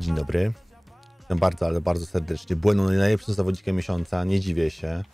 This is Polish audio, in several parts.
Dzień dobry. Witam bardzo, ale bardzo serdecznie. Bueno najlepszym zawodnikiem miesiąca, nie dziwię się.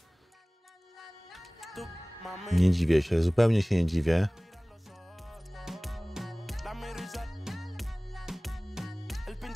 Nie dziwię się, zupełnie się nie dziwię.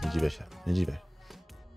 Nie dziwię się, nie dziwię.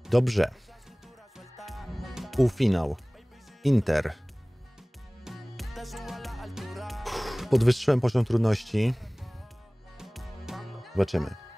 Dobrze. Półfinał. Inter. Podwyższyłem poziom trudności. Zobaczymy.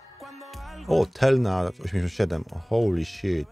O, Tel na 87. O, holy shit.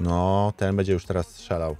No, ten będzie już teraz strzelał.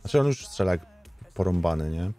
Znaczy on już strzela jak porąbany, nie?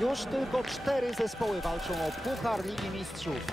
Już tylko cztery zespoły walczą o Puchar Ligi Mistrzów.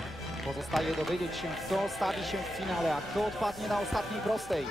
Pozostaje dowiedzieć się, kto stawi się w finale, a kto odpadnie na ostatniej prostej.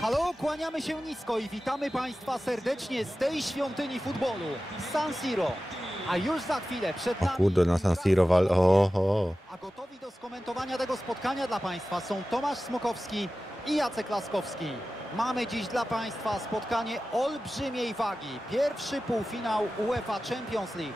Halo, kłaniamy się nisko i witamy Państwa serdecznie z tej świątyni futbolu, San Siro. A już za chwilę przed O nami... kurde, na San Siro wal... O, o. A gotowi do skomentowania tego spotkania dla Państwa są Tomasz Smokowski i Jacek Laskowski. Mamy dziś dla Państwa spotkanie olbrzymiej wagi. Pierwszy półfinał UEFA Champions League.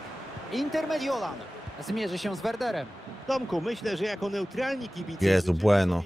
Inter Mediolan zmierzy się z Werderem. Tomku, myślę, że jako neutralni kibice... Jezu, bueno.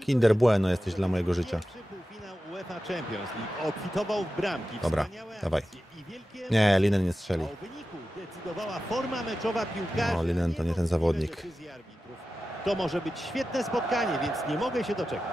Kinder bueno jesteś dla mojego życia. Pierwszy półfinał UEFA Champions League obfitował w bramki, Dobra, dawaj. Nie, Linen nie strzeli. A o wyniku decydowała forma meczowa piłkarzy. No, Linen to nie ten zawodnik. To może być świetne spotkanie, więc nie mogę się doczekać.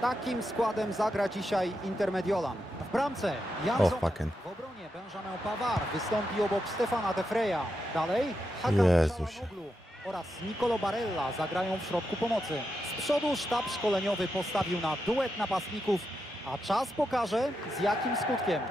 Takim składem zagra dzisiaj Inter Mediolan. W bramce Jan O, Sommer. fucking. W obronie Benjamin Pavard wystąpi obok Stefana De Freya. Dalej Hakan. Çalhanoğlu oraz Nicolo Barella zagrają w środku pomocy. Z przodu sztab szkoleniowy postawił na duet napastników, a czas pokaże z jakim skutkiem.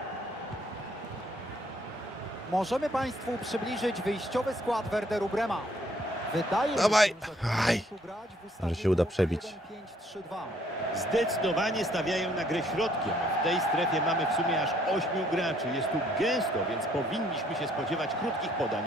Możemy Państwu przybliżyć wyjściowy skład Werderu Brema. Wydaje Dawaj. mi się, że Aj. Może się uda przebić. 1-5-3-2. Zdecydowanie stawiają na grę środkiem. W tej strefie mamy w sumie aż ośmiu graczy. Jest tu gęsto, więc powinniśmy się spodziewać krótkich podań.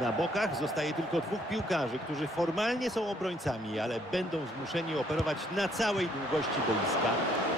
Na bokach zostaje tylko dwóch piłkarzy, którzy formalnie są obrońcami, ale będą zmuszeni operować na całej długości boiska.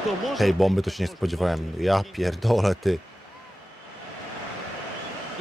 To może Tej bomby to się nie spodziewałem. Ja pierdolę, ty.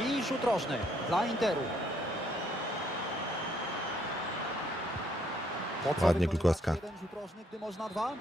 I rzut rożny dla Interu. Ładnie, dwa?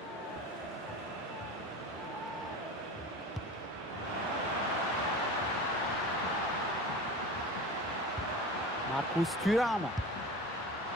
Markus Thuram.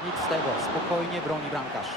Nic z tego, spokojnie broni bramkarz.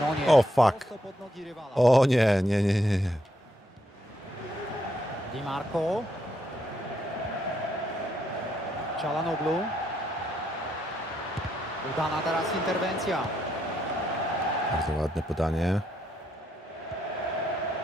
No nie. O, fuck. O nie, nie, nie, nie, nie. Di Marco. Çalhanoğlu. Udana teraz interwencja. Bardzo ładne podanie.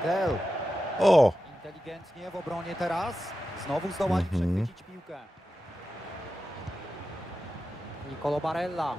Del. O! Inteligentnie w obronie teraz. Znowu zdołali Mhm. przechwycić piłkę. Nicolo Barella.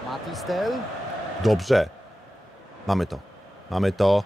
Matis Del. Dobrze. Mamy to. Mamy to.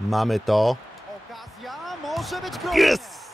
Mamy to. Okazja może być królem. Yes!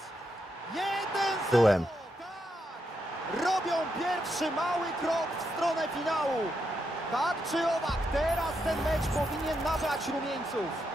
Jeden Byłem. Tak! Robią pierwszy mały krok w stronę finału. Tak czy owak, teraz ten mecz powinien nabrać rumieńców.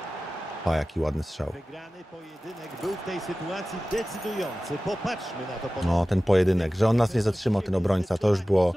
O, jaki ładny strzał. Wygrany pojedynek był w tej sytuacji decydujący. Popatrzmy na to ponownie. No, ten pojedynek, że on nas nie zatrzymał, ten obrońca, to już było...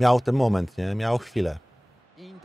Miał ten moment, nie? Miał chwilę.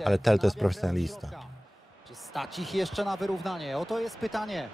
Ale Tel to jest profesjonalista. Czy stać ich jeszcze na wyrównanie? Oto jest pytanie.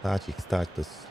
Stać ich, stać. To jest.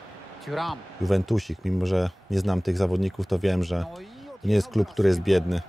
Juventusik. Mimo, że nie znam tych zawodników, to wiem, że No to nie jest klub, który jest biedny.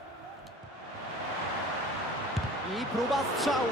I próba strzału.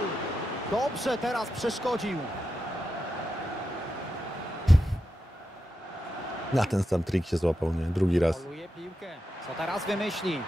Dobrze teraz przeszkodził. Na ten sam trik się złapał, nie? Drugi raz. Co teraz wymyśli?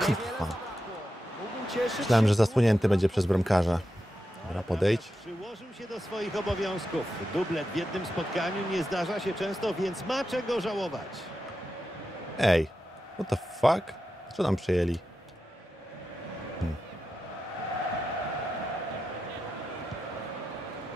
Kurwa. Myślałem, że zasłonięty będzie przez bramkarza. Dobra, podejdź. Przyłożył się do swoich obowiązków. Dublet w jednym spotkaniu nie zdarza się często, więc ma czego żałować. Ej, what the fuck? Co nam przejęli?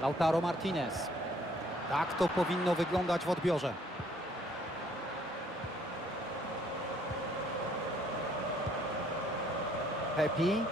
Lautaro Martinez. Tak to powinno wyglądać w odbiorze. Happy.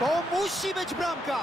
To musi być bramka!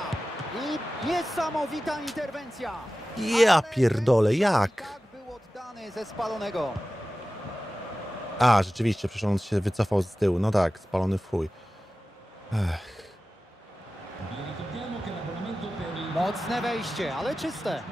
I niesamowita interwencja. Ja pierdolę, jak? Tak A, rzeczywiście, przecież on się wycofał z tyłu. No tak, spalony w chuj. Ech. Mocne wejście, ale czyste.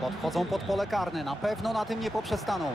Podchodzą pod pole karne, na pewno na tym nie poprzestaną.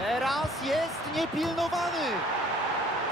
Teraz jest niepilnowany.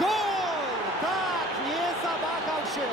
Gol! Tak, nie zawahał się.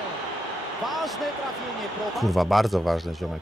Ważne trafienie. prowadzi kurwa, bardzo ważny ziomek.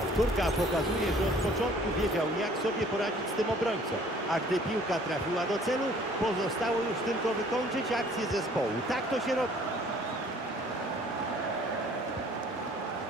Powtórka pokazuje, że od początku wiedział, jak sobie poradzić z tym obrońcą. A gdy piłka trafiła do celu, pozostało już tylko wykończyć akcję zespołu. Tak to się robi.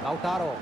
Lautaro.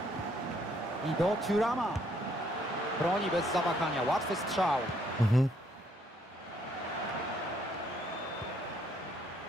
I do Turama. Broni bez zawahania. Łatwy strzał. Mhm.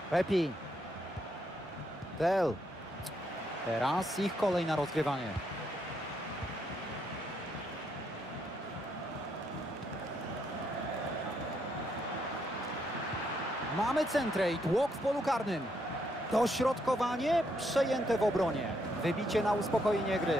Pepi. Del. Teraz ich kolej na rozgrywanie. Mamy centrę i tłok w polu karnym. Dośrodkowanie przejęte w obronie. Wybicie na uspokojenie gry.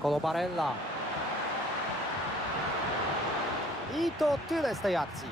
Nicolo Barella. I to tyle z tej akcji.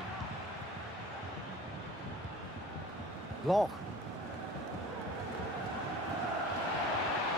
Loch.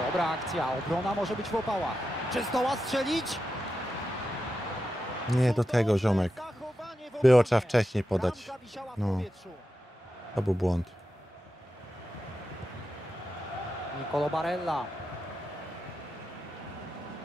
Dobra akcja, obrona może być w opałach. Czy zdoła strzelić? Nie do tego, ziomek. Było trzeba wcześniej podać. No. To był błąd. Nicolo Barella.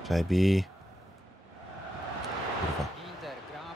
Czebi. Kurwa.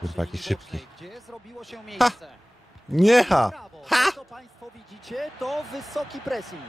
Kurwa, przy jaki linii szybki. bocznej, Gdzie zrobiło się miejsce? Nie ha! Brawo, Ha! to co Państwo widzicie to wysoki pressing.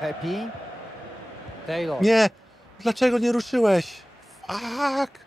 Happy. Taylor. Nie! Dlaczego nie ruszyłeś? Fuck!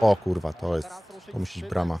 O kurwa, to jest... To musi być brama.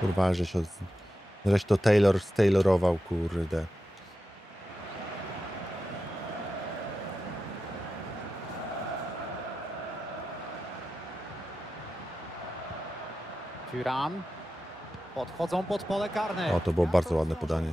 Kurwa, że się... od- to Taylor staylorował, kurde. Thuram. Podchodzą pod pole karne. O, to było bardzo ładne podanie.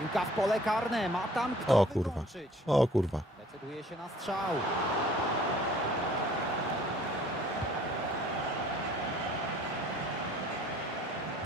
Piłka w pole karne. Ma tam kto O kurwa. wykończyć. O kurwa. Decyduje się na strzał.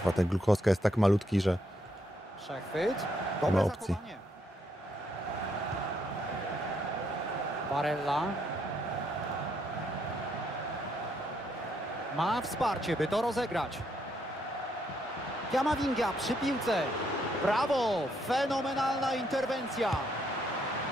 Kurwa, ten glukozka jest tak malutki, że... Przechwyt. ma Dobre opcji. zachowanie. Barella. Ma wsparcie, by to rozegrać. Kamavinga przy piłce. Brawo! Fenomenalna interwencja.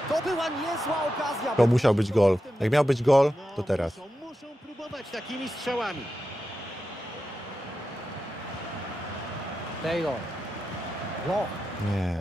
To była niezła okazja. To by musiał być gol. Jak miał być gol, to teraz. Muszą próbować takimi strzałami. Taylor. Loch. Nie.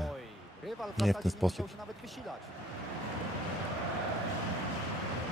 Nie w ten sposób. musiał się nawet wysilać.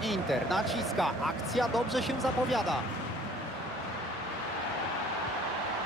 Inter naciska. Akcja dobrze się zapowiada.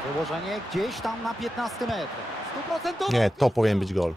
Wyłożenie gdzieś tam na 15 metr. Nie, to powinien być gol.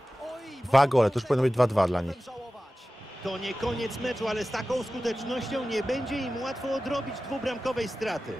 Dwa gole, to już powinno być 2-2 dla nich. żałować. To nie koniec meczu, ale z taką skutecznością nie będzie im łatwo odrobić dwubramkowej straty.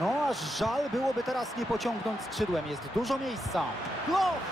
No aż żal byłoby teraz nie pociągnąć skrzydłem. Jest dużo miejsca. Loch!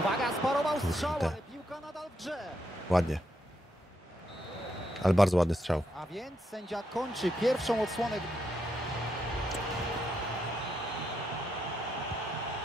Uwaga, sparował strzał, ale piłka nadal w grze. Ładnie. Ale bardzo ładny strzał. A więc sędzia kończy pierwszą odsłonę.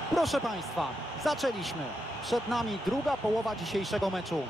Proszę Państwa, zaczęliśmy. Przed nami druga połowa dzisiejszego meczu.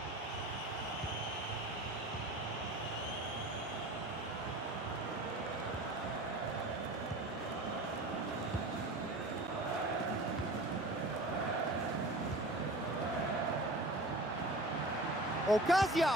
Okazja!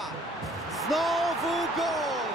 Znowu gol!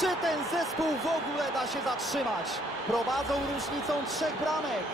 Czy ten zespół w ogóle da się zatrzymać? Prowadzą różnicą trzech bramek.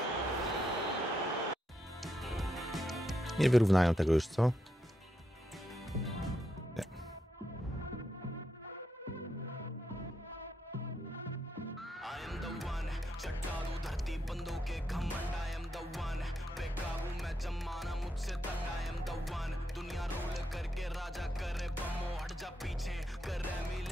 Nie wyrównają tego już, co?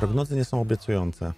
Prognozy nie są obiecujące.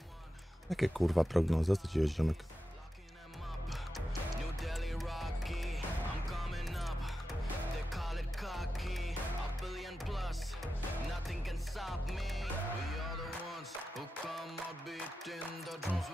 Jakie kurwa prognozy? Co ci jest, ziomek?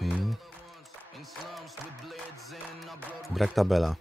Mhm. Brak tabela.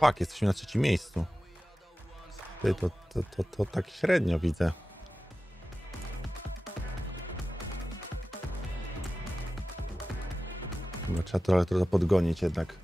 Fak, jesteśmy na trzecim miejscu. Ty, to, to, to, to tak średnio widzę. Chyba trzeba trochę to podgonić jednak.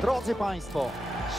Drodzy Państwo,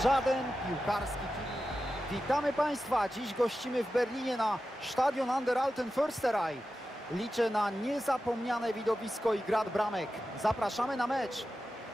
żaden piłkarski film. Witamy Państwa. Dziś gościmy w Berlinie na stadion Anderalten Försterei. Liczę na niezapomniane widowisko i grad bramek. Zapraszamy na mecz.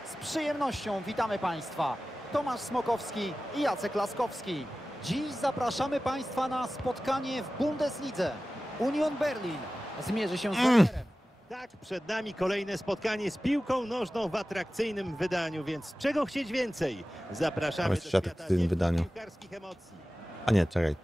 Z przyjemnością witamy Państwa. Tomasz Smokowski i Jacek Laskowski. Dziś zapraszamy Państwa na spotkanie w Bundeslidze. Union Berlin zmierzy się z Bayerem. Tak, przed nami kolejne spotkanie z piłką nożną w atrakcyjnym wydaniu, więc czego chcieć więcej? Zapraszamy Ale do atrakcyjnym wydaniu. emocji. A nie, czekaj.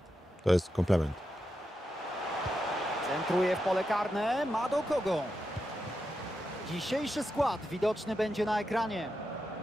To jest komplement. Centruje w pole karne, ma do kogo. Dzisiejszy skład widoczny będzie na ekranie.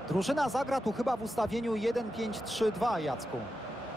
Drużyna zagra tu chyba w ustawieniu 1-5-3-2, Jacku.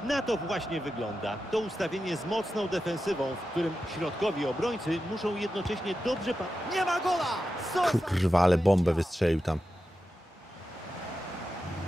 Na to właśnie wygląda. To ustawienie z mocną defensywą, w którym środkowi obrońcy muszą jednocześnie dobrze pa... Nie ma gola! Co za Kurwa, ale bombę wystrzelił tam.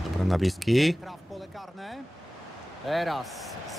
Dobra, na bliski. Teraz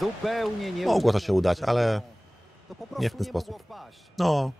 zupełnie nie Mogło to się udać, ale nie w ten sposób. wpaść. No,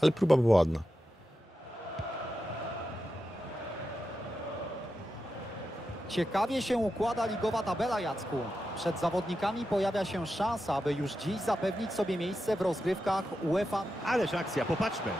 ale próba była ładna. Ciekawie się układa ligowa tabela, Jacku. Przed zawodnikami pojawia się szansa, aby już dziś zapewnić sobie miejsce w rozgrywkach UEFA. Ależ akcja, popatrzmy.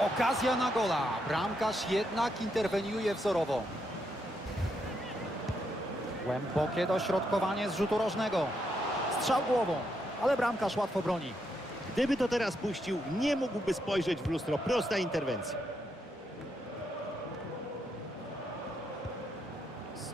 Okazja na gola. Bramkarz jednak interweniuje wzorowo. Głębokie dośrodkowanie z rzutu rożnego. Strzał głową, ale bramkarz łatwo broni. Gdyby to teraz puścił, nie mógłby spojrzeć w lustro. Prosta interwencja.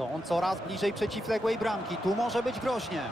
Są coraz bliżej przeciwległej bramki. Tu może być groźnie.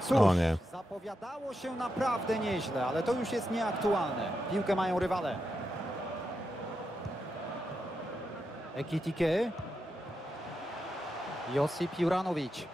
Cóż, O nie. zapowiadało się naprawdę nieźle, ale to już jest nieaktualne. Piłkę mają rywale. Ekitike. Josip Juranowicz.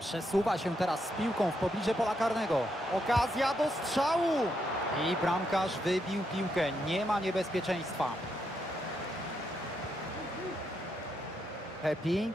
Przesuwa się teraz z piłką w pobliże pola karnego. Okazja do strzału. I bramkarz wybił piłkę. Nie ma niebezpieczeństwa. Happy.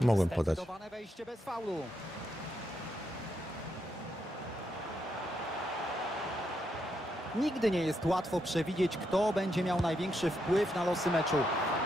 Mogłem podać. Wejście bez faulu. Nigdy nie jest łatwo przewidzieć, kto będzie miał największy wpływ na losy meczu.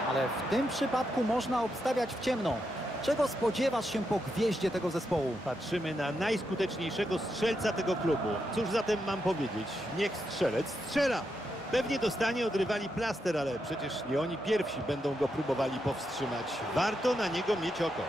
Ale w tym przypadku można obstawiać w ciemno. Czego spodziewasz się po gwieździe tego zespołu? Patrzymy na najskuteczniejszego strzelca tego klubu. Cóż zatem mam powiedzieć? Niech strzelec strzela. Pewnie dostanie od rywali plaster, ale przecież nie oni pierwsi będą go próbowali powstrzymać. Warto na niego mieć oko.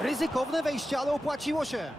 Ryzykowne wejście, ale opłaciło się.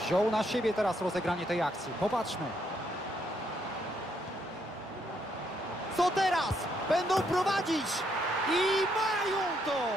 Wziął na siebie teraz rozegranie tej akcji. Popatrzmy. Co teraz? Będą prowadzić i mają to!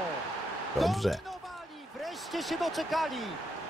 Dobrze. Dominowali, wreszcie się doczekali.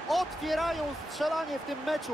Otwierają strzelanie w tym meczu.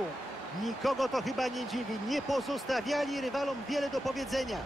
Nikogo to chyba nie dziwi. Nie pozostawiali rywalom wiele do powiedzenia.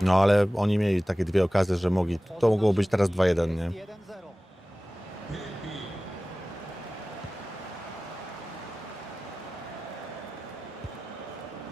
No ale oni mieli takie dwie okazje, że mogli. To mogło być teraz 2-1, nie? Jest 1-0.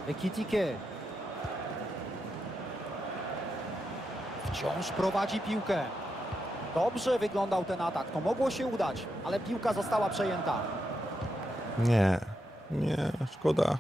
Ekitike. Wciąż prowadzi piłkę. Dobrze wyglądał ten atak. To mogło się udać, ale piłka została przejęta. Nie, nie, szkoda.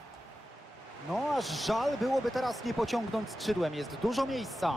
No aż żal byłoby teraz nie pociągnąć skrzydłem. Jest dużo miejsca.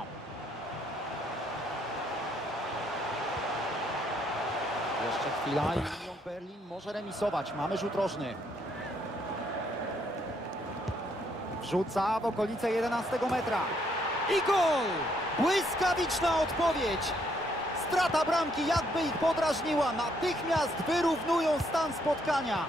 Jeszcze chwila i Union Berlin może remisować. Mamy rzut rożny. Wrzuca w okolice 11 metra. I gol! Błyskawiczna odpowiedź. Strata bramki, jakby ich podrażniła. Natychmiast wyrównują stan spotkania.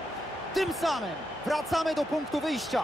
Tym samym wracamy do punktu wyjścia.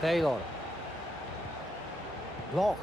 Taylor. Bloch.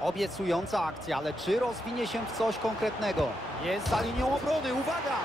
Obiecująca akcja, ale czy rozwinie się w coś konkretnego? Jest za linią obrony, uwaga!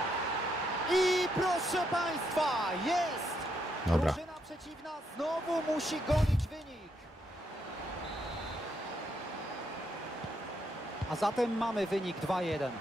I proszę Państwa, jest! Dobra. Drużyna przeciwna znowu musi gonić wynik. A zatem mamy wynik 2-1.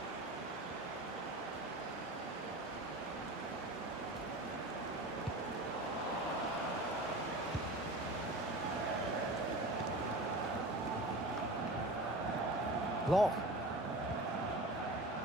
Bloch.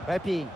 Pepi.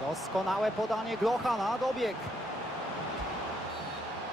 Doskonałe podanie Glocha na dobieg.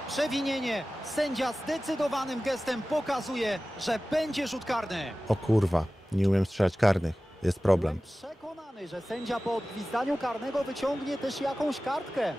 Przewinienie. Sędzia zdecydowanym gestem pokazuje, że będzie rzut karny. O kurwa, nie umiem strzelać karnych. Jest problem. Byłem przekonany, że sędzia po odgwizdaniu karnego wyciągnie też jakąś kartkę.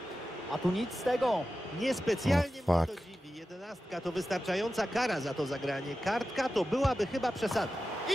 A tu nic z tego. Niespecjalnie O, mnie to fuck. dziwi. Jedenastka to wystarczająca kara za to zagranie. Kartka to byłaby chyba przesada.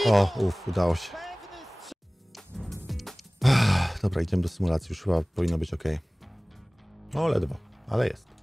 I O, uff, udało się. Strzał. Dobra, idziemy do symulacji. Już chyba powinno być ok. No, ledwo, ale jest.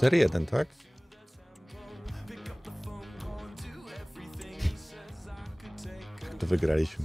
4-1, tak? Jak to wygraliśmy.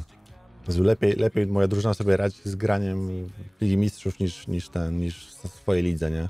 Lepiej, lepiej moja drużyna sobie radzi z graniem Ligi Mistrzów niż, niż ten, niż w swojej lidze, nie?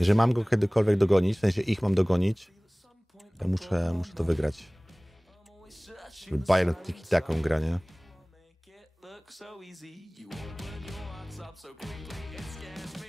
Jeżeli mam go kiedykolwiek dogonić, w sensie ich mam dogonić, to muszę, muszę to wygrać. Bayern tiki taką gra, nie? So easy. You open your heart up so quickly. It scares me.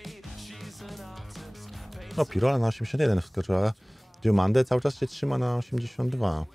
No, Pirola na 81 wskoczyła. Diomande cały czas się trzyma na 82.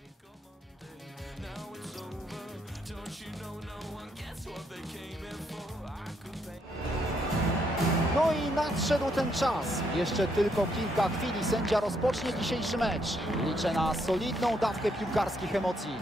No i nadszedł ten czas. Jeszcze tylko kilka chwil i sędzia rozpocznie dzisiejszy mecz. Liczę na solidną dawkę piłkarskich emocji.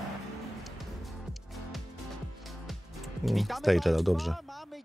Mm, Stage dał dobrze.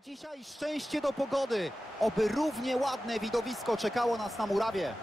Dzisiaj szczęście do pogody. Oby równie ładne widowisko czekało nas na murawie.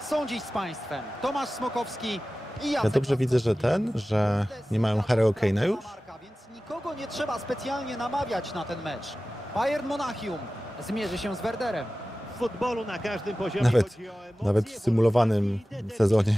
Są dziś z Państwem Tomasz Smokowski i Jacek Ja dobrze widzę, że ten, że nie mają Harry'ego Kane'a już? Więc nikogo nie trzeba specjalnie namawiać na ten mecz. Bayern Monachium zmierzy się z Werderem. W futbolu na każdym poziomie Nawet- chodzi o emocje, nawet w symulowanym sezonie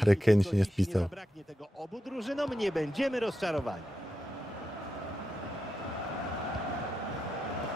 Harry Kane się nie spisał. zabraknie tego obu drużynom, nie będziemy rozczarowani.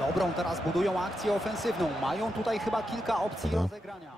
Dobrą teraz budują akcję ofensywną. Mają tutaj chyba kilka opcji Dobra. rozegrania.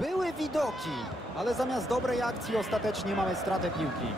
Były widoki, ale zamiast dobrej akcji ostatecznie mamy stratę piłki.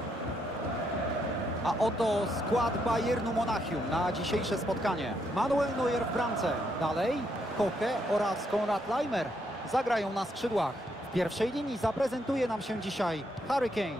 A oto skład Bayernu Monachium na dzisiejsze spotkanie. Manuel Neuer w bramce. Dalej Koke oraz Konrad Leimer zagrają na skrzydłach. W pierwszej linii zaprezentuje nam się dzisiaj Harry Kane.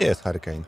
Jest Harry Kane.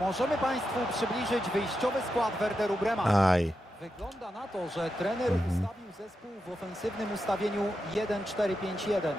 Możemy Państwu przybliżyć wyjściowy skład Werderu Brema. Aj, Wygląda na to, że trener Mhm. ustawił zespół w ofensywnym ustawieniu 1-4-5-1.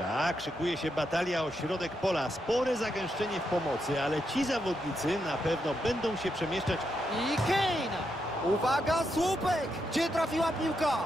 Tak, szykuje się batalia o środek pola. Spore zagęszczenie w pomocy, ale ci zawodnicy na pewno będą się przemieszczać I Kane! Uwaga, słupek! Gdzie trafiła piłka?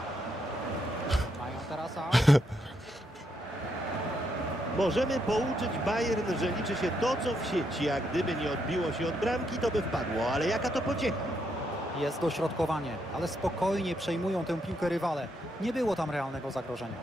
Mają teraz. Możemy pouczyć Bayern, że liczy się to, co w sieci, a gdyby nie odbiło się od bramki, to by wpadło. Ale jaka to pociecha? Jest dośrodkowanie, ale spokojnie przejmują tę piłkę rywale. Nie było tam realnego zagrożenia.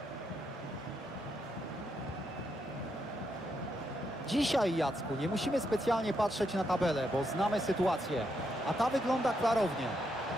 Dzisiaj, Jacku, nie musimy specjalnie patrzeć na tabelę, bo znamy sytuację. A ta wygląda klarownie.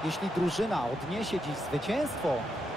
Jeśli drużyna odniesie dziś zwycięstwo,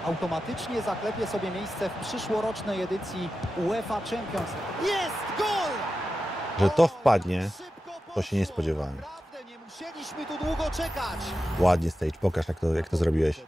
automatycznie zaklepie sobie miejsce w przyszłorocznej edycji UEFA Champions. Jest gol! że to wpadnie. To się nie spodziewałem. Musieliśmy tu długo czekać. Ładnie Stage, pokaż jak to, jak to zrobiłeś.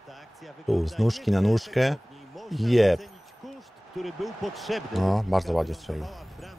Tu, z nóżki na nóżkę. Jeb. No, bardzo ładnie strzelił.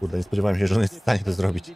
Kurde, nie spodziewałem się, że on jest w stanie to zrobić.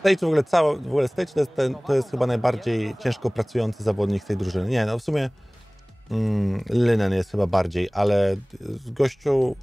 Stage w ogóle cała, w ogóle Stage to jest, ten, to jest chyba najbardziej ciężko pracujący zawodnik z tej drużyny. Nie, no w sumie mm, Lynen jest chyba bardziej, ale gościu,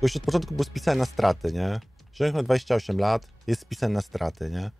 gościu od początku był spisany na straty, nie? Człowiek ma 28 lat, jest spisany na straty, nie?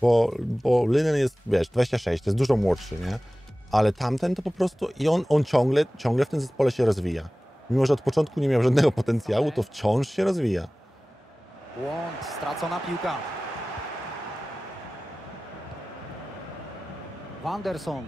Bo, bo Lynen jest, wiesz, 26, to jest dużo młodszy, nie? Ale tamten to po prostu, i on, on ciągle, ciągle w tym zespole się rozwija. Mimo, że od początku nie miał żadnego potencjału, to wciąż się rozwija. Błąd, stracona piłka. Wanderson.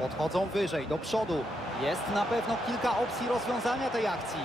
Podchodzą wyżej, do przodu. Jest na pewno kilka opcji rozwiązania tej akcji.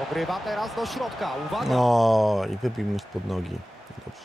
Dogrywa teraz do środka, uwaga. No i wybił mu spod nogi. Dobrze.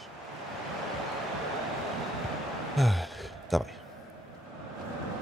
Ech, dawaj.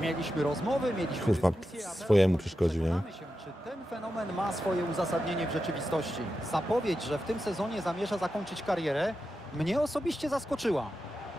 Mieliśmy rozmowy, mieliśmy Kurwa, dyskusje, swojemu przeszkodził, nie? się, czy ten fenomen ma swoje uzasadnienie w rzeczywistości. Zapowiedź, że w tym sezonie zamierza zakończyć karierę, mnie osobiście zaskoczyła.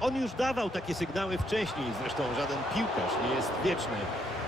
On już dawał takie sygnały wcześniej, zresztą żaden piłkarz nie jest wieczny.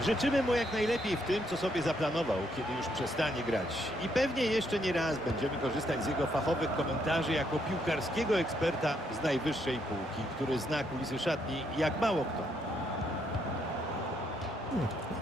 Życzymy mu jak najlepiej w tym, co sobie zaplanował, kiedy już przestanie grać. I pewnie jeszcze nie raz będziemy korzystać z jego fachowych komentarzy jako piłkarskiego eksperta z najwyższej półki, który zna kulisy szatni jak mało kto.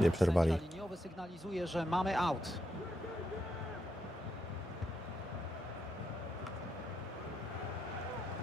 Nie przerwali. Sędzia liniowy sygnalizuje, że mamy out.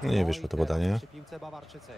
No nie wyszło to podanie. Przy piłce Bawarczycy.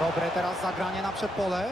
Dobre teraz zagranie na przedpole.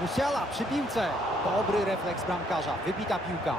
Musiala przy piłce. Dobry refleks bramkarza. Wybita piłka.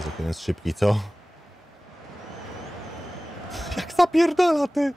Zakon jest szybki, co? Jak zapierdala ty!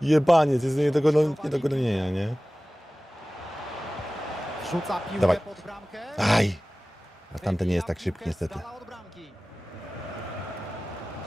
Jebaniec, jest nie do, nie do gonienia, nie? Wrzuca piłkę Dawaj. pod bramkę. Aj! A tamten nie jest tak szybki niestety.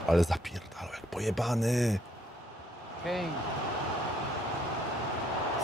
Ale zapierdalał jak pojebany. Kane.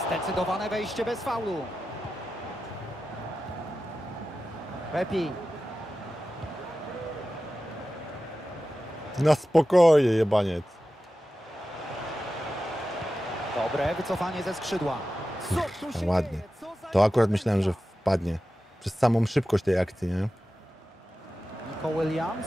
Zdecydowane wejście bez faulu. Pepi. Na spokojnie, jebaniec. Dobre wycofanie ze skrzydła. Ładnie. To akurat myślałem, że wpadnie. Przez samą szybkość tej akcji, nie? Nico Williams.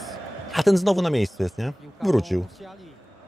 A ten znowu na miejscu jest, nie? Wrócił.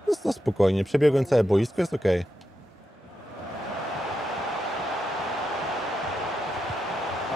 No, no spokojnie, przebiegłem całe boisko, jest okej.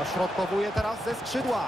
Ośrodkowuje teraz ze skrzydła.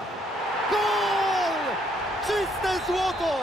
Gol! Czyste złoto!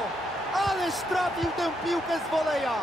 Ależ trafił tę piłkę z woleja.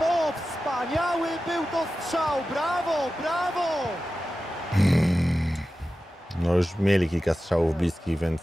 No, wspaniały był to strzał. Brawo, brawo! No już mieli kilka strzałów bliskich, więc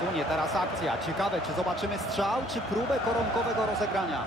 Sunie teraz akcja. Ciekawe, czy zobaczymy strzał, czy próbę koronkowego rozegrania.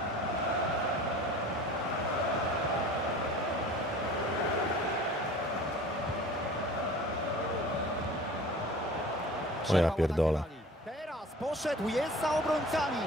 O ja pierdolę. Teraz poszedł, jest za obrońcami.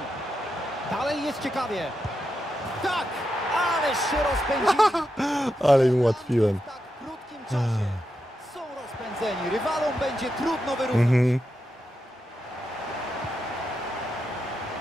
Dalej jest ciekawie. Tak, ależ się rozpędzili. Ale im ułatwiłem. Tak krótkim czasie. Są rozpędzeni. Rywalom będzie trudno wyrównać. Mhm.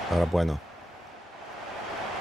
Dobra, bueno.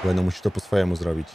Bueno musi to po swojemu zrobić.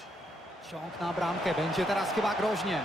Ciąg na bramkę, będzie teraz chyba groźnie.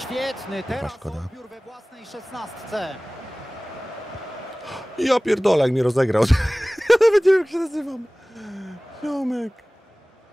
Świetny, teraz szkoda. odbiór we własnej szesnastce. Ja pierdolę, jak mnie rozegrał. Ja nawet nie wiem, jak się nazywam. Ziomek.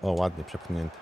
O, ładnie przepchnięty.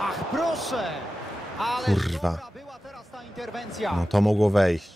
Ach, proszę! Ale Kurwa. dobra była teraz ta interwencja. No to mogło wejść.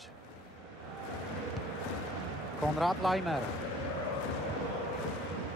Konrad Leimer.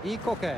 I Koke.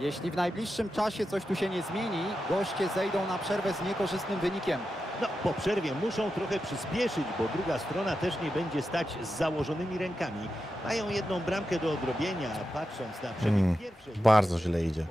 Jeśli w najbliższym czasie coś tu się nie zmieni, goście zejdą na przerwę z niekorzystnym wynikiem. No, po przerwie muszą trochę przyspieszyć, bo druga strona też nie będzie stać z założonymi rękami. Mają jedną bramkę do odrobienia, a patrząc na przebieg Mm, pierwszej... bardzo źle idzie.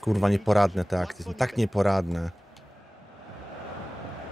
Kurwa, nieporadne te akcje są. Tak nieporadne.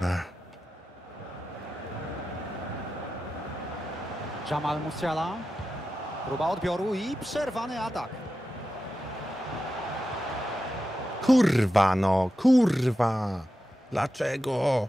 Ech. Jamal Musiala. Próba odbioru i przerwany atak. Kurwa, no, kurwa. Dlaczego?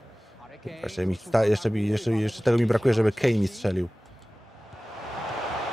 Jeszcze, mi sta, jeszcze, jeszcze, jeszcze tego mi brakuje, żeby Kane mi strzelił.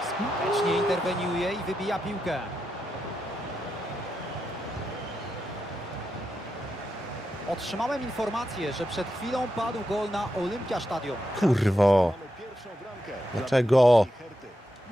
Skutecznie interweniuje i wybija piłkę. Otrzymałem informację, że przed chwilą padł gol na Olympia Stadium. Kurwo. Dlaczego?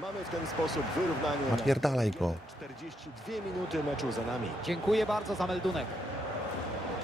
Mamy w ten sposób wyrównanie. Napierdalaj go. 42 minuty meczu za nami. Dziękuję bardzo za meldunek.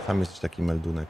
Sam jesteś taki meldunek.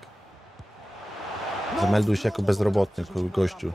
Zamelduj się jako bezrobotny, gościu.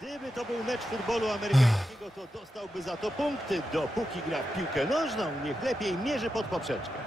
Gdyby to był mecz futbolu amerykańskiego, to dostałby za to punkty. Dopóki gra w piłkę nożną, niech lepiej mierzy pod poprzeczkę.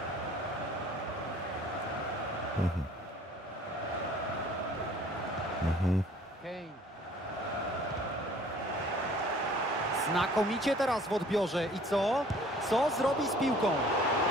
Mhm. Kane. Znakomicie teraz w odbiorze. I co? Co zrobi z piłką?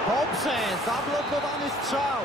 Dobrze, zablokowany strzał.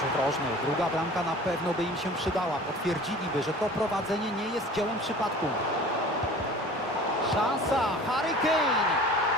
Rzut rożny. Druga bramka na pewno by im się przydała. Potwierdziliby, że to prowadzenie nie jest dziełem przypadku. Szansa. Harry Kane.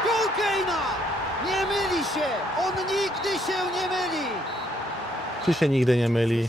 Gol Kane'a! Nie myli się! On nigdy się nie myli! Czy się nigdy nie myli?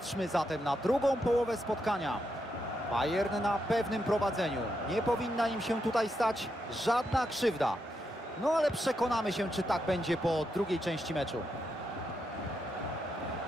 Popatrzmy zatem na drugą połowę spotkania. Bayern na pewnym prowadzeniu. Nie powinna im się tutaj stać żadna krzywda. No ale przekonamy się, czy tak będzie po drugiej części meczu.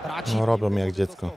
Traci No, robią jak dziecko.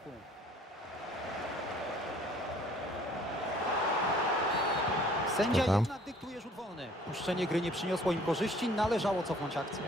Sędzia jednak dyktuje rzut wolny. Puszczenie gry nie przyniosło im korzyści, należało cofnąć akcję.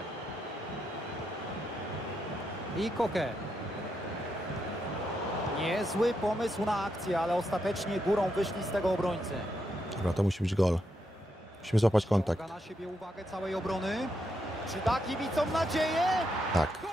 I Koke. Niezły pomysł na akcję, ale ostatecznie górą wyszli z tego obrońcy. Dobra, to musi być gol. Musimy złapać kontakt. Na siebie uwagę całej obrony. Czy da kibicom nadzieję? Tak, Gol!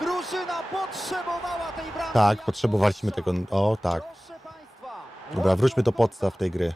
Drużyna potrzebowała tej bramki. tak, potrzebowaliśmy tego. O, tak. Dobra, wróćmy do podstaw tej gry.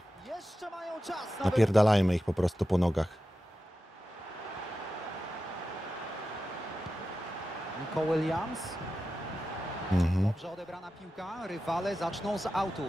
Napierdalajmy ich po prostu po nogach. Nico Williams. Mhm. Dobrze odebrana piłka. Rywale zaczną z autu.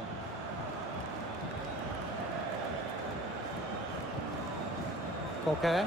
Koke.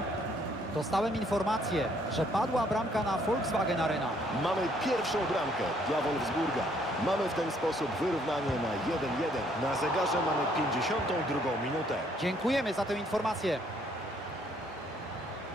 Dostałem informację, że padła bramka na Volkswagen Arena. Mamy pierwszą bramkę dla Wolfsburga. Mamy w ten sposób wyrównanie na 1-1. Na zegarze mamy 52 minutę. Dziękujemy za tę informację.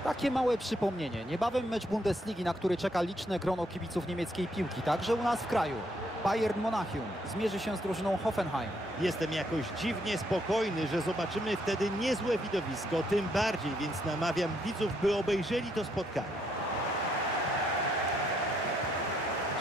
Takie małe przypomnienie. Niebawem mecz Bundesligi, na który czeka liczne grono kibiców niemieckiej piłki, także u nas w kraju. Bayern Monachium zmierzy się z drużyną Hoffenheim. Jestem jakoś dziwnie spokojny, że zobaczymy wtedy niezłe widowisko, tym bardziej, więc namawiam widzów, by obejrzeli to spotkanie.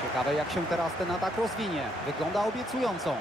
Ciekawe jak się teraz ten atak rozwinie. Wygląda obiecująco.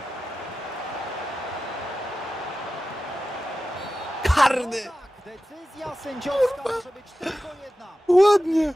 Karny! Decyzja sędziowska może być tylko jedna. Ładnie!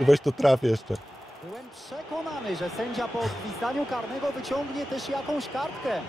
Weź to trafię jeszcze. Byłem przekonany, że sędzia po odgwizdaniu karnego wyciągnie też jakąś kartkę.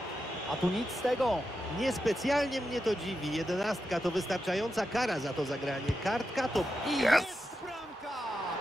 A tu nic z tego. Niespecjalnie mnie to dziwi. Jedenastka to wystarczająca kara za to zagranie. Kartka to I jest bramka!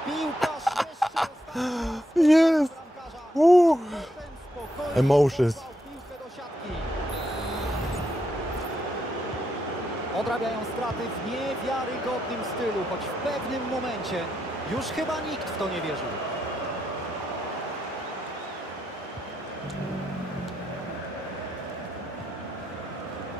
Piłkarz jeszcze bramkarza. Uuu. Emotions. posłał piłkę do siatki. Odrabiają straty w niewiarygodnym stylu, choć w pewnym momencie już chyba nikt w to nie wierzył.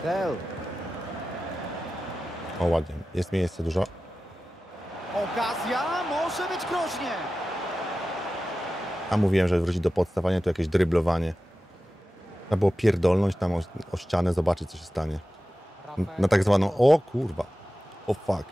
Del. O, ładnie. Jest miejsce dużo. Okazja może być groźnie. A mówiłem, że wróci do podstaw, a nie tu jakieś dryblowanie. Trzeba było pierdolnąć tam o, o ścianę, zobaczyć co się stanie. Na tak zwaną, o kurwa, o fuck.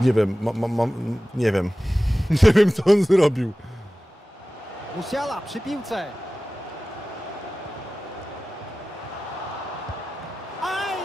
Nie wiem, ma, ma, mam- nie wiem. Nie wiem co on zrobił. Musiala przy piłce. Aj!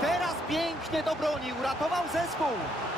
Teraz pięknie do broni. Uratował zespół.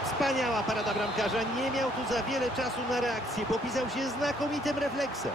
wspaniała parada bramkarza. Nie miał tu za wiele czasu na reakcję. Popisał się znakomitym refleksem.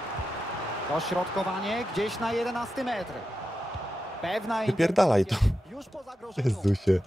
Dośrodkowanie gdzieś na 11 metr. Pewna Wypierdalaj to. Interwencja Już po zagrożeniu. Jezusie.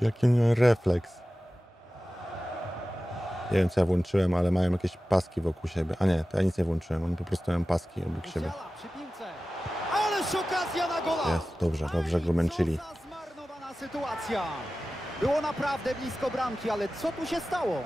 Jaki miałem refleks. Nie wiem, co ja włączyłem, ale mają jakieś paski wokół siebie. A nie, to ja nic nie włączyłem. Oni po prostu mają paski obok siebie. Jest, dobrze, dobrze go męczyli. Sytuacja. Było naprawdę blisko bramki, ale co tu się stało?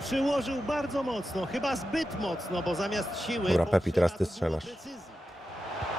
Przyłożył bardzo mocno, chyba zbyt mocno, bo zamiast siły... Dobra, Pepi, teraz ty strzelasz.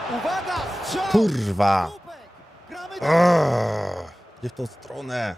Uwaga, strzał! Kurwa! Aaaa, Nie w tą stronę.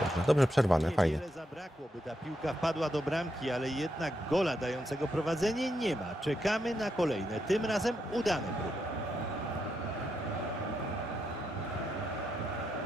Dobrze, dobrze przerwane, fajnie. Zabrakło, by ta piłka wpadła do bramki, ale jednak gola dającego prowadzenie nie ma. Czekamy na kolejne, tym razem udane próby.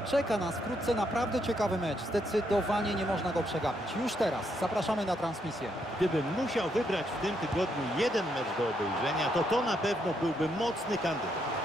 Czeka nas wkrótce naprawdę ciekawy mecz. Zdecydowanie nie można go przegapić. Już teraz zapraszamy na transmisję. Gdybym musiał wybrać w tym tygodniu jeden mecz do obejrzenia, to to na pewno byłby mocny kandydat.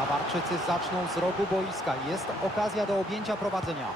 Bawarczycy zaczną z rogu boiska. Jest okazja do objęcia prowadzenia.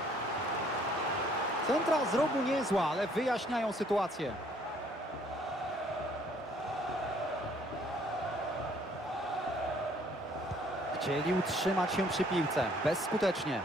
Centra z rogu niezła, ale wyjaśniają sytuację. Chcieli utrzymać się przy piłce. Bezskutecznie.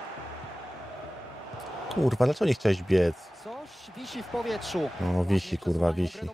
Kurwa, dlaczego nie chciałeś biec? Coś wisi w powietrzu. No, wisi, kurwa, wisi.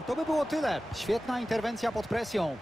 I to by było tyle. Świetna interwencja pod presją.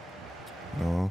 No,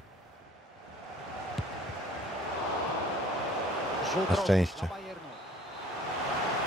Na szczęście.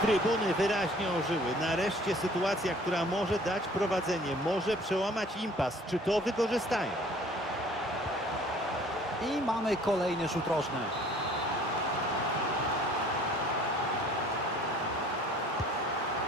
Trybuny wyraźnie ożyły. Nareszcie sytuacja, która może dać prowadzenie, może przełamać impas. Czy to wykorzystają? I mamy kolejny rzut rożny.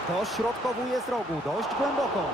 Dośrodkowuje z rogu, dość głęboko.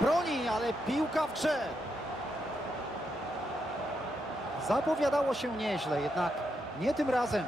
Broni, ale piłka w grze. Zapowiadało się nieźle, jednak nie tym razem.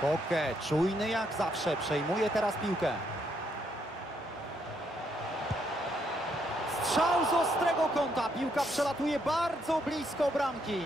Koke, czujny jak zawsze, przejmuje teraz piłkę. Strzał z ostrego kąta, piłka przelatuje bardzo blisko bramki.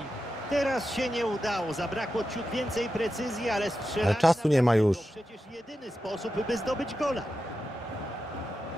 Teraz się nie udało. Zabrakło ciut więcej precyzji, ale strzelanie... Ale czasu nie ma już. To przecież jedyny sposób, by zdobyć gola.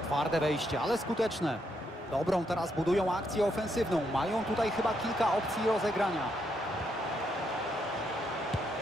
Twarde wejście, ale skuteczne. Dobrą teraz budują akcję ofensywną. Mają tutaj chyba kilka opcji rozegrania.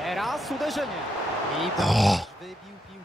Teraz uderzenie. Piłkę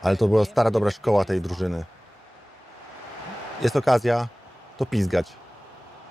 ale to była stara, dobra szkoła tej drużyny. Jest okazja, to pizgać.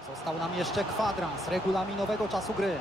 Został nam jeszcze kwadrans regulaminowego czasu gry.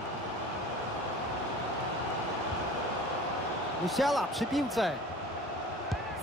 Musiala przy piłce.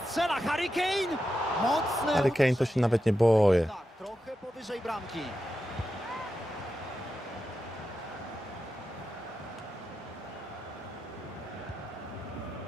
Strzela Harry Kane. Mocne Ale Kane to się nawet nie boję. Tak, trochę powyżej bramki.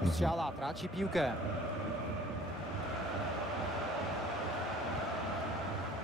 Musiala traci piłkę.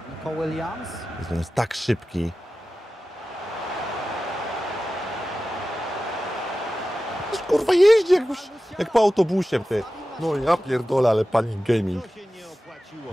Nico Williams. Jezu, On jest tak szybki. Kurwa jeździ jak, już, jak po autobusie, ty. No ja pierdolę, ale pani gaming.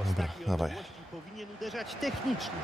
Dobra, dawaj. powinien uderzać technicznie.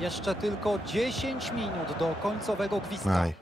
Jeszcze tylko 10 minut do końcowego gwizdka. Aj.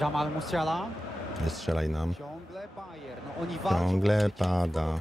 Jamal Musiala. Nie strzelaj nam. Ciągle Bayern. No oni Ciągle pada.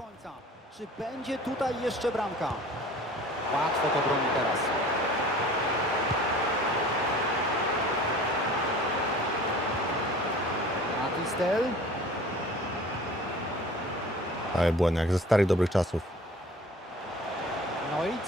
Czy będzie tutaj jeszcze bramka? Łatwo to broni teraz. Matistel. Ale błędy, jak ze starych dobrych czasów.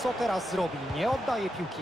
Co teraz zrobi? Nie oddaje piłki.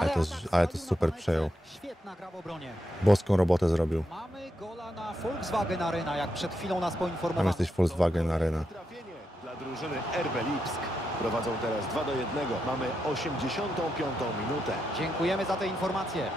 Ale to ale to spadł na super przejął. Świetna gra w obronie. Boską robotę zrobił. Mamy gola na Volkswagen Arena, jak przed chwilą nas Tam poinformowano. jesteś Volkswagen Arena. Trafienie dla drużyny RB Lipsk. Prowadzą teraz 2 do 1. Mamy 85 minutę. Dziękujemy za te informacje.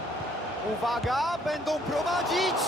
Uwaga, będą prowadzić!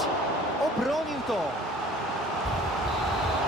Obronił to.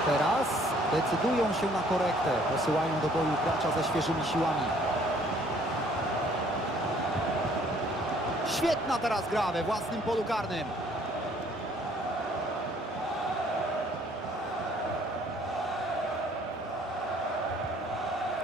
Teraz decydują się na korektę. Posyłają do boju gracza ze świeżymi siłami. Świetna teraz gra we własnym polu karnym.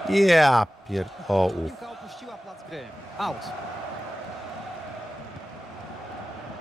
Ja pier... O, uf. Piłka opuściła plac gry. Out.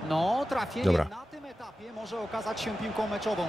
No, trafienie Dobra. na tym etapie może może okazać się piłką meczową.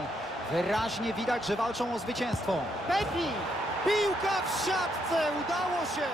Wyraźnie widać, że walczą o zwycięstwo. Pepi! Piłka w siatce! Udało się!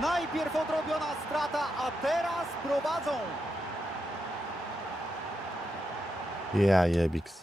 Najpierw odrobiona strata, a teraz prowadzą. Ja jebiks.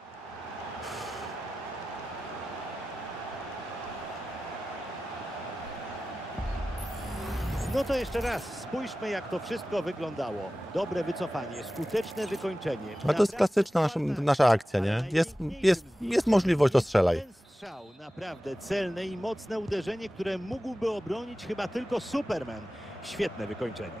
No to jeszcze raz, spójrzmy jak to wszystko wyglądało. Dobre wycofanie, skuteczne wykończenie. Ale to jest klasyczna nasza, nasza akcja, nie? Jest, jest, jest możliwość, to strzelaj. Strzał, naprawdę celne i mocne uderzenie, które mógłby obronić chyba tylko Superman. Świetne wykończenie.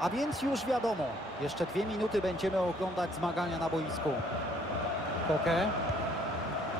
A więc już wiadomo, jeszcze dwie minuty będziemy oglądać zmagania na boisku. Koke.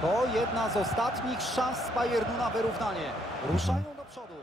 To jedna z ostatnich szans Bayernu na wyrównanie. Ruszają do przodu.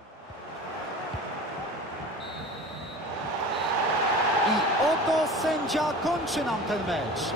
I oto sędzia kończy nam ten mecz.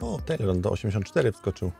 O, Taylor do 84 wskoczył.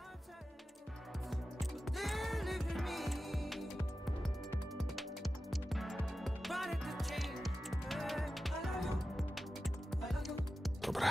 Dobra.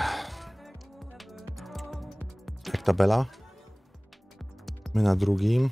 Jak tabela? My na drugim.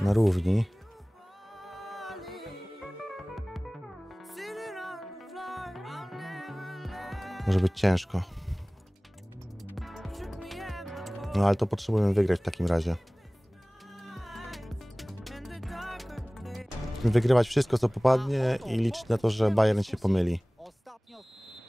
Na równi. Może być ciężko. No ale to potrzebujemy wygrać w takim razie. Wygrywać wszystko, co popadnie i liczyć na to, że Bayern się pomyli.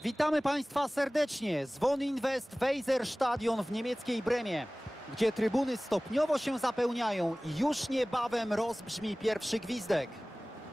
Witamy Państwa serdecznie z Von Invest Weser Stadion w niemieckiej Bremie, gdzie trybuny stopniowo się zapełniają i już niebawem rozbrzmi pierwszy gwizdek.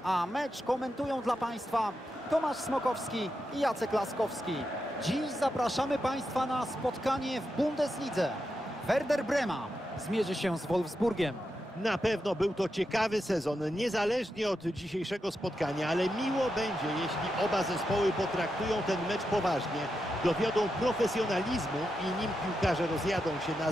A mecz komentują dla Państwa Tomasz Smokowski i Jacek Laskowski. Dziś zapraszamy Państwa na spotkanie w Bundeslidze. Werder Brema zmierzy się z Wolfsburgiem. Na pewno był to ciekawy sezon, niezależnie od dzisiejszego spotkania, ale miło będzie, jeśli oba zespoły potraktują ten mecz poważnie, dowiodą profesjonalizmu i nim piłkarze rozjadą się na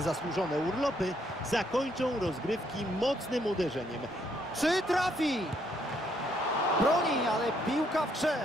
zasłużone urlopy, zakończą rozgrywki mocnym uderzeniem. Czy trafi? Broni, ale piłka w grze.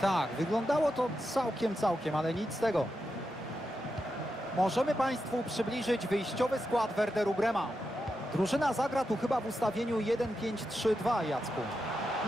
Tak, wyglądało to całkiem, całkiem, ale nic z tego. Możemy Państwu przybliżyć wyjściowy skład Werderu Brema. Drużyna zagra tu chyba w ustawieniu 1-5-3-2, Jacku.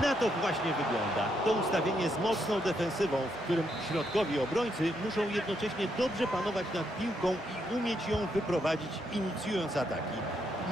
Na to właśnie wygląda. To ustawienie z mocną defensywą, w którym środkowi obrońcy muszą jednocześnie dobrze panować nad piłką i umieć ją wyprowadzić, inicjując ataki.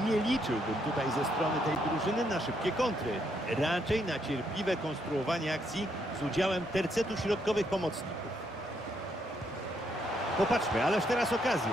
Nie liczyłbym tutaj ze strony tej drużyny na szybkie kontry. Raczej na cierpliwe konstruowanie akcji z udziałem tercetu środkowych pomocników. Popatrzmy, ależ teraz okazja.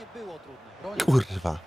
Nie było trudne. Broni Kurwa.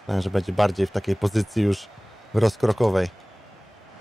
Myślałem, że będzie bardziej w takiej pozycji już rozkrokowej.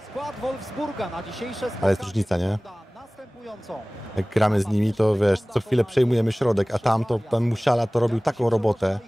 skład Wolfsburga na dzisiejsze spotkanie. Ale jest różnica, nie? Jak gramy z nimi, to wiesz, co chwilę przejmujemy środek, a tam to pan Musiala to robił taką robotę.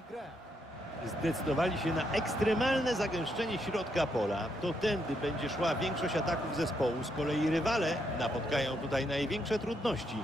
Zdecydowali się na ekstremalne zagęszczenie środka pola. To tędy będzie szła większość ataków zespołu. Z kolei rywale napotkają tutaj największe trudności.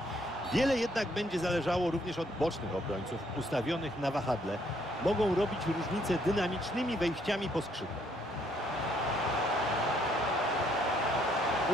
Wiele jednak będzie zależało również od bocznych obrońców ustawionych na wahadle. Mogą robić różnicę dynamicznymi wejściami po skrzydłach.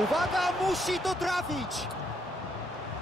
Uwaga, musi to trafić!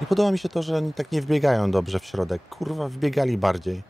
Nie podoba mi się to, że oni tak nie wbiegają dobrze w środek. Kurwa, wbiegali bardziej.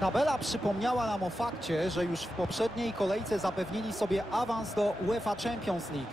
Tabela przypomniała nam o fakcie, że już w poprzedniej kolejce zapewnili sobie awans do UEFA Champions League.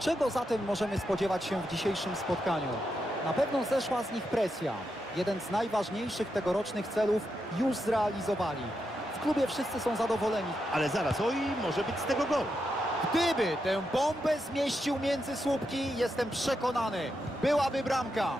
Czego zatem możemy spodziewać się w dzisiejszym spotkaniu? Na pewno zeszła z nich presja. Jeden z najważniejszych tegorocznych celów już zrealizowali. W klubie wszyscy są zadowoleni. Ale zaraz, oj, może być z tego gol. Gdyby tę bombę zmieścił między słupki, jestem przekonany, byłaby bramka.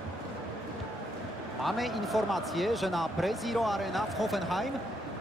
Mamy informację, że na Preziro Arena w Hoffenheim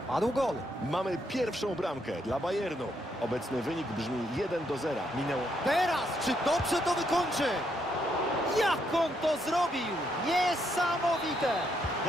padł gol. Mamy pierwszą bramkę dla Bayernu. Obecny wynik brzmi 1 do 0. Minęło Teraz, czy dobrze to wykończy? Jak on to zrobił? Niesamowite!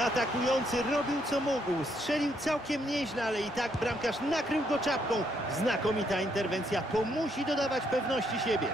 Atakujący robił co mógł, strzelił całkiem nieźle, ale i tak bramkarz nakrył go czapką. Znakomita interwencja, to musi dodawać pewności siebie.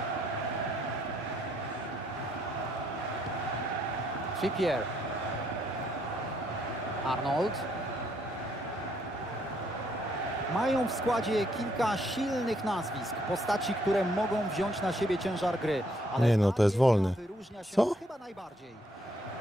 Trippier. Arnold. Mają w składzie kilka silnych nazwisk, postaci, które mogą wziąć na siebie ciężar gry. Ale Nie no, to jest wolny. wyróżnia się Co? Chyba najbardziej.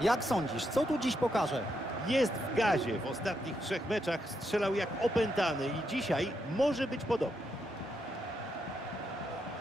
Jak sądzisz, co tu dziś pokaże? Jest w gazie, w ostatnich trzech meczach strzelał jak opętany i dzisiaj może być podobnie.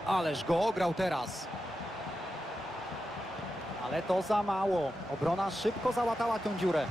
Ależ go ograł teraz. Ale to za mało. Obrona szybko załatała tę dziurę.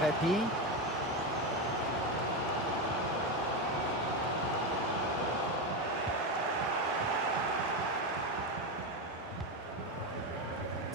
Pepi.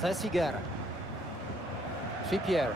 Cesiger. Trippier.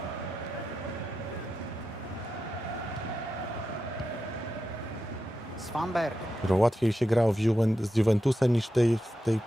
Svanberg. Którą łatwiej się grało w Juven, z Juventusem niż w tej, w tej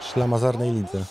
szlamazarnej lidze.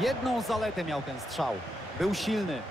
Jedną zaletę miał ten strzał. Był silny.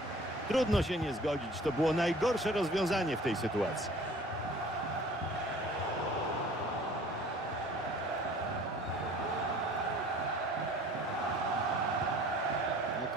Trudno się nie zgodzić, to było najgorsze rozwiązanie w tej sytuacji.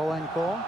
Mikołęko.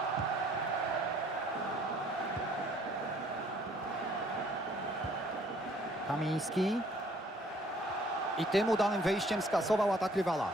Kamiński. I tym udanym wejściem skasował atak rywala.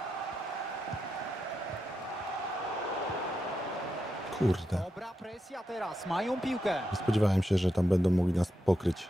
Kurde. Dobra presja teraz. Mają piłkę. Nie spodziewałem się, że tam będą mogli nas pokryć.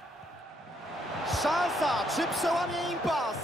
Szansa! Czy przełamie impas?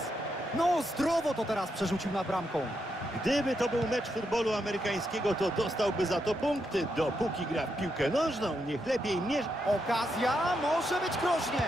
No, zdrowo to teraz przerzucił nad bramką. Gdyby to był mecz futbolu amerykańskiego, to dostałby za to punkty. Dopóki gra w piłkę nożną, niech lepiej mierzy. Okazja może być groźnie.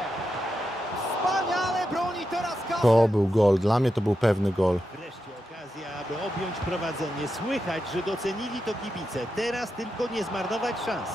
Wspaniale broni teraz Kasem. To był gol. Dla mnie to był pewny gol. Wreszcie okazja, aby objąć prowadzenie. Słychać, że docenili to kibice. Teraz tylko nie zmarnować szans.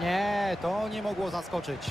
Nie, to nie mogło zaskoczyć.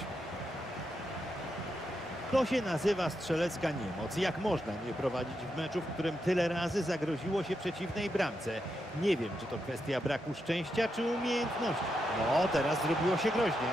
To się nazywa strzelecka niemoc. Jak można nie prowadzić w meczu, w którym tyle razy zagroziło się przeciwnej bramce? Nie wiem, czy to kwestia braku szczęścia, czy umiejętności. No, teraz zrobiło się groźnie.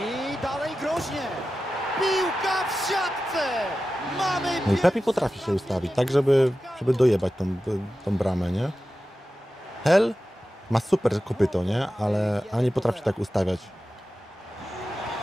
I dalej groźnie. Piłka w siatce. Mamy No i Pepi potrafi się ustawić, tak żeby, żeby dojebać tą, tą bramę, nie? Hel ma super kopyto, nie? Ale, ale nie potrafi tak ustawiać.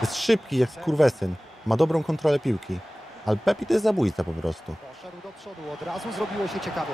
Jest szybki jak skurwesyn. Ma dobrą kontrolę piłki. Ale Pepi to jest zabójca po prostu. Poszedł do przodu, od razu zrobiło się ciekawie.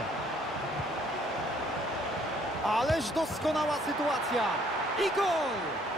Ależ doskonała sytuacja. I gol!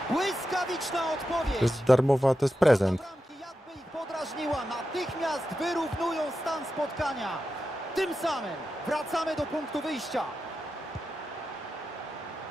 Błyskawiczna odpowiedź. To jest darmowa, to jest prezent. Bramki jakby ich podrażniła, natychmiast wyrównują stan spotkania. Tym samym wracamy do punktu wyjścia.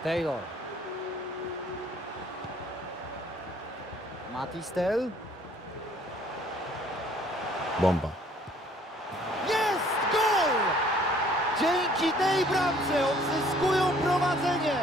Taylor. Matistel. Bomba. Jest gol! Dzięki tej bramce odzyskują prowadzenie.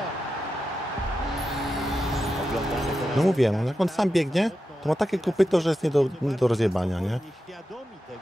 Oglądamy teraz No mówiłem, jak on sam biegnie, to ma takie kopyto, że jest nie do, nie do rozjebania, nie?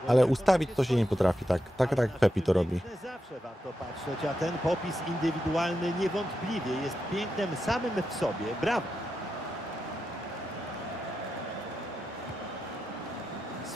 Ale ustawić to się nie potrafi tak. Tak tak jak Pepi to robi. Zawsze warto patrzeć, a ten popis indywidualny niewątpliwie jest pięknem samym w sobie. Brawo!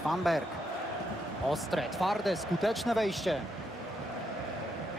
Svanberg. Ostre, twarde, skuteczne wejście.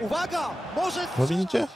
Uwaga! Może No widzicie?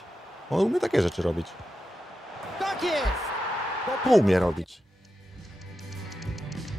On umie takie rzeczy robić. Tak jest! To umie robić.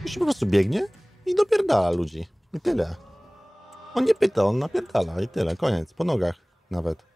Jeśli po prostu biegnie i dopierdala ludzi. I tyle. On nie pyta, on napierdala i tyle. Koniec. Po nogach nawet.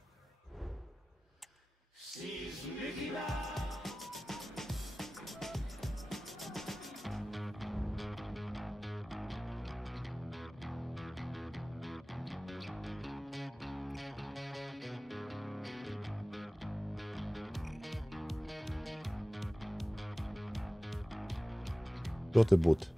Złoty but.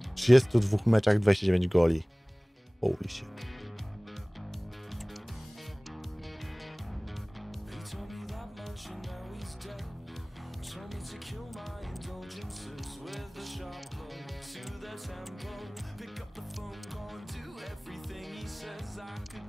W 32 meczach 29 goli. Holy shit.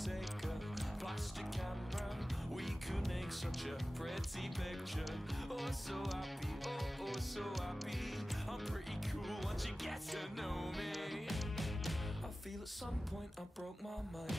Take a plastic camera. Could make such a pretty picture. Oh, so happy, oh, oh, so happy. I'm pretty cool once you get to know me. I feel at some point I broke my mind.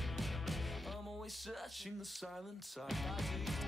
I'm always searching the silent side. How do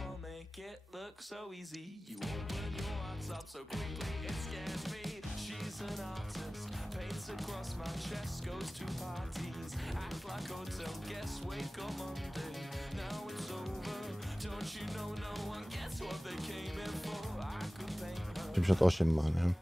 all make it look so easy? You open your eyes up so quickly, it scares me. She's an artist, paints across my chest, goes to parties, act like hotel guests, wake up Monday. Now it's over. Don't you know no one gets what they came in for? I could paint her. 78 ma, nie?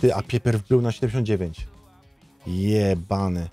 Ty, a Pieper wbił na 79. Jebany.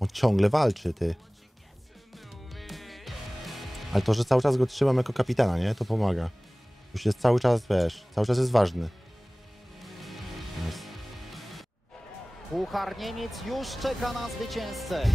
On ciągle walczy, ty. Ale to, że cały czas go trzymam jako kapitana, nie? To pomaga. Już jest cały czas, wiesz, cały czas jest ważny. Puchar Niemiec już czeka na zwycięzcę.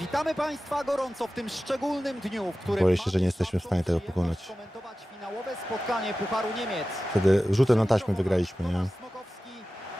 Witamy Państwa gorąco w tym szczególnym dniu, w którym... Boję się, że nie jesteśmy w stanie tego pokonać. ...komentować finałowe spotkanie Pucharu Niemiec. Wtedy rzutem na taśmę wygraliśmy, nie? Smokowski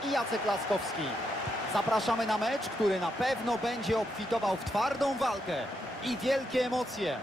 i Jacek Laskowski. Zapraszamy na mecz, który na pewno będzie obfitował w twardą walkę i wielkie emocje.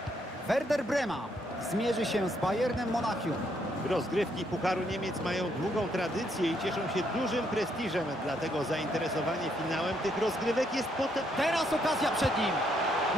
Werder Brema zmierzy się z Bayernem Monachium. Rozgrywki Pucharu Niemiec mają długą tradycję i cieszą się dużym prestiżem, dlatego zainteresowanie finałem tych rozgrywek jest potem... Teraz okazja przed nim.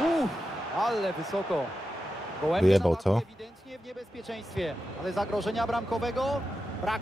Uff, ale wysoko. Gołębie Wyjebał, co? Ewidentnie w niebezpieczeństwie, ale zagrożenia bramkowego brak.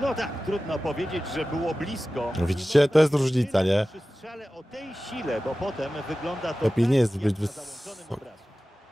No tak, trudno powiedzieć, że było blisko. No widzicie, to jest różnica, nie? Przy o tej sile, bo potem wygląda to Lepiej nie jest tak, zbyt na wysoko.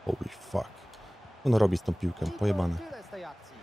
Holy fuck. On robi z tą piłką, pojebane. tyle z tej akcji.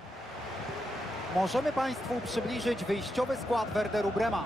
Możemy Państwu przybliżyć wyjściowy skład Werderu Brema.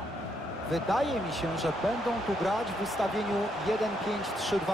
Wydaje mi się, że będą tu grać w ustawieniu 1-5-3-2.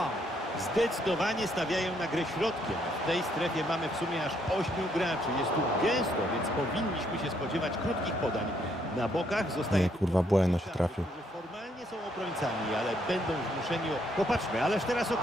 Zdecydowanie stawiają na grę środkiem. W tej strefie mamy w sumie aż 8 graczy. Jest tu gęsto, więc powinniśmy się spodziewać krótkich podań. Na bokach zostaje... Nie, kurwa, Bueno się trafił. Formalnie są obrońcami, ale będą zmuszeni o... Popatrzmy, ależ teraz to.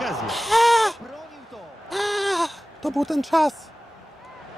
To był ten czas!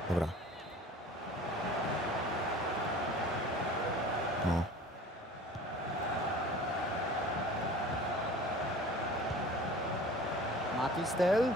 Dobra. No. Matistel.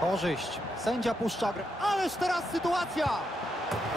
Korzyść. Sędzia puszcza grę. Ależ teraz sytuacja!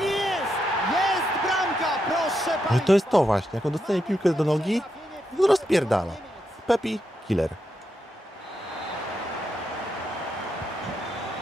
Jest! Jest bramka! Proszę Państwa! Ale to jest to właśnie, jak on dostanie piłkę do nogi, rozpierdala. Pepi, killer.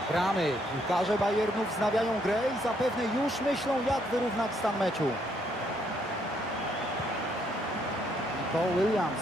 Gramy. Piłkarze Bayernu wznawiają grę i zapewne już myślą, jak wyrównać stan meczu. Nicole Williams.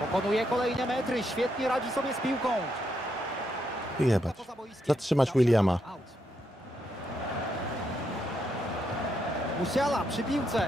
Pokonuje kolejne metry. Świetnie radzi sobie z piłką. Boiskiem. Zatrzymać Williama. Musiala przy piłce.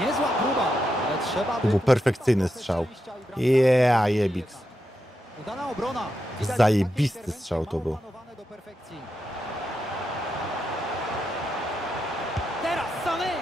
Niezła próba, ale trzeba... To był perfekcyjny strzał. Yeah, jebiks. Udana obrona. Zajebisty strzał to był. Teraz Sané!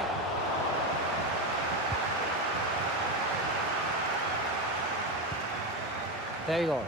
Taylor.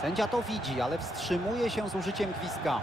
Sędzia to widzi, ale wstrzymuje się z użyciem gwizdka.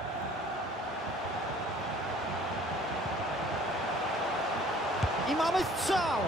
I mamy strzał!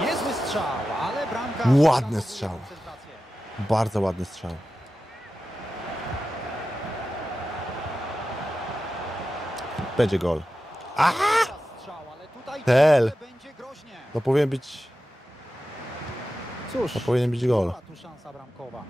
Niezły strzał, ale bramka... Ładny strzał. Bardzo ładny strzał. Będzie gol. Tutaj Tel. To powinien być, Cóż, to powinien być gol. była tu szansa bramkowa.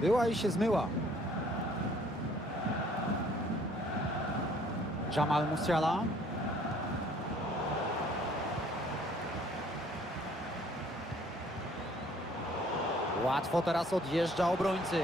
Była i się zmyła. Jamal Musiala. Łatwo teraz odjeżdża obrońcy.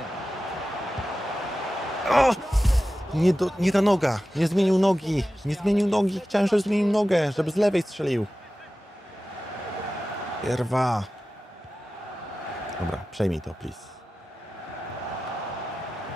Nie, do, nie ta noga. Nie zmienił nogi. Nie zmienił nogi. Chciałem, żeby zmienił nogę, żeby z lewej strzelił. Pierwa. Dobra, przejmij to, please.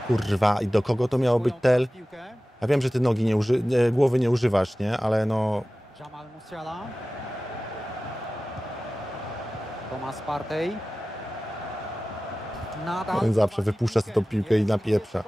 Kurwa, i do kogo to miało być tel? Ja wiem, że ty nogi nie uży... nie, głowy nie używasz, nie? Ale no... Jamal Musiala. Tomasz Partey. Nadal On zawsze wypuszcza sobie tą piłkę i napieprza.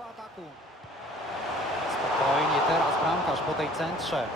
Spokojnie teraz bramkarz po tej centrze.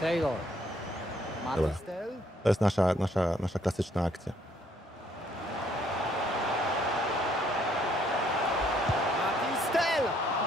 Taylor. Dobra. To jest nasza, nasza, nasza klasyczna akcja.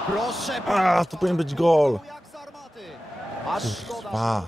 Proszę A, to powinien być gol. Aż szkoda.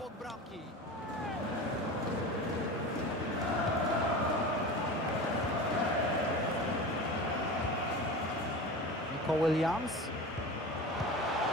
Nico Williams.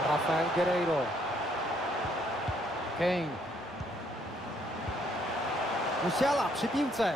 Rafael Guerreiro. Kane. Musiala przy piłce.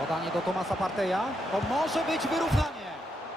Podanie do Tomasa Parteja. To może być wyrównanie.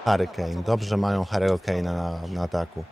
Harry Kane. Dobrze mają Harry'ego Kane'a na, na ataku.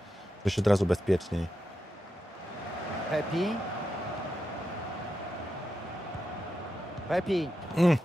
Się od razu bezpieczniej. Pepi. Pepi. Mm.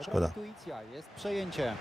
Szkoda. Intuicja, jest przejęcie.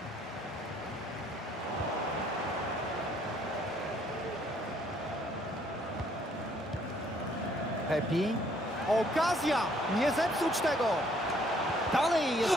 Pepi. Okazja! Nie zepsuć tego! Dalej jest...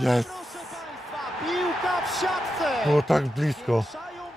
Jest. Proszę Państwa, piłka w siatce! tak blisko.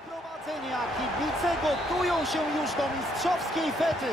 Prowadzenia, kibice gotują się już do mistrzowskiej fety.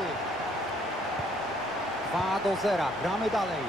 2 do 0, gramy dalej.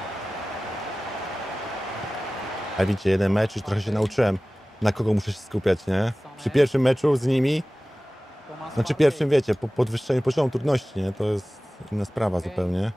A widzicie, jeden mecz już trochę się nauczyłem, na kogo muszę się skupiać, nie? Przy pierwszym meczu z nimi, znaczy pierwszym wiecie, po podwyższeniu poziomu trudności, nie? To jest inna sprawa zupełnie.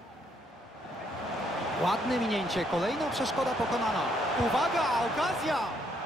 Ładne minięcie, kolejna przeszkoda pokonana. Uwaga, okazja!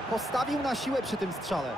Postawił na siłę przy tym strzale.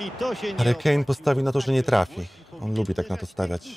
I to się nie Harry Kane opłaciło. postawi na to, że nie trafi. On lubi tak na to stawiać.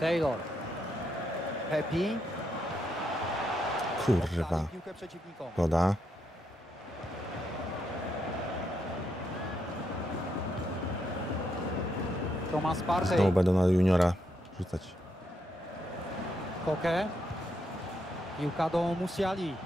Taylor. Pepi. Kurwa. Dali Piłkę przeciwnikom. Szkoda. Tomasz Partey. Znowu będą na juniora rzucać. Koke. Piłka do Musiali.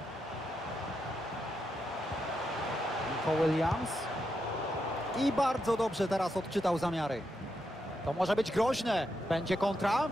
Nico Williams. I bardzo dobrze teraz odczytał zamiary. To może być groźne. Będzie kontra.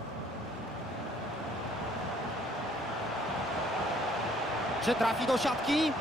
Czy trafi do siatki?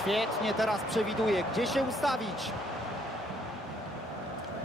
Świetnie teraz przewiduje, gdzie się ustawić.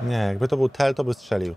Nie, jakby to był Tel, to by strzelił.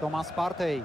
Tomasz Partey.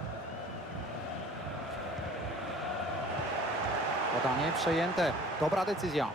Podanie przejęte. Dobra decyzja.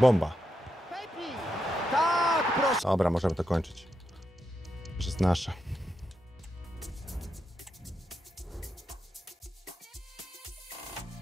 Bomba. Pepi! Tak, proszę. Dobra, możemy to kończyć. Już jest nasze.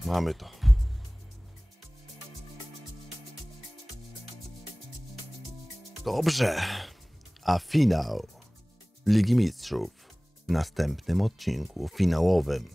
Mamy to. Dobrze. A finał Ligi Mistrzów w następnym odcinku finałowym.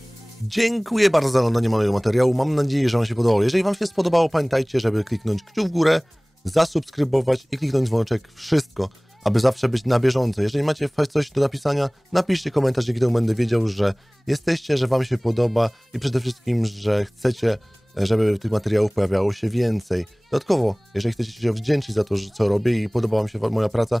Dziękuję bardzo za oglądanie mojego materiału. Mam nadzieję, że Wam się podobało. Jeżeli Wam się spodobało, pamiętajcie, żeby kliknąć kciuk w górę, zasubskrybować i kliknąć dzwoneczek. Wszystko, aby zawsze być na bieżąco. Jeżeli macie coś do napisania, napiszcie komentarz, dzięki temu będę wiedział, że jesteście, że Wam się podoba i przede wszystkim, że chcecie, żeby tych materiałów pojawiało się więcej. Dodatkowo, jeżeli chcecie się wdzięczyć za to, co robię i podoba Wam się moja praca,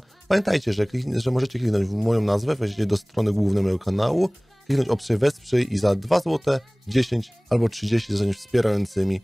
pamiętajcie, że, klikn- że możecie kliknąć w moją nazwę, wejdziecie do strony głównej mojego kanału, kliknąć opcję wesprzyj i za 2 zł, 10 albo 30 zostaniesz wspierającymi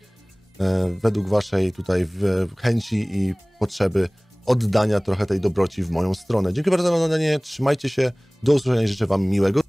e, według Waszej tutaj w, chęci i potrzeby oddania trochę tej dobroci w moją stronę. Dziękuję bardzo za oglądanie, trzymajcie się, do usłyszenia i życzę Wam miłego.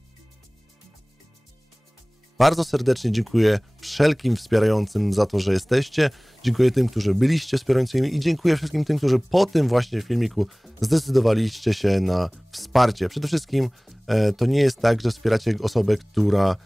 Bardzo serdecznie dziękuję wszelkim wspierającym za to, że jesteście. Dziękuję tym, którzy byliście wspierającymi i dziękuję wszystkim tym, którzy po tym właśnie filmiku zdecydowaliście się na wsparcie. Przede wszystkim e, to nie jest tak, że wspieracie osobę, która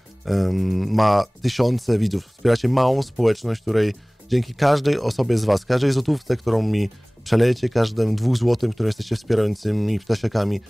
ma tysiące widzów. Wspieracie małą społeczność, której dzięki każdej osobie z Was, każdej złotówce, którą mi przelejecie, każdym dwóch złotym, które jesteście wspierającymi ptasiakami,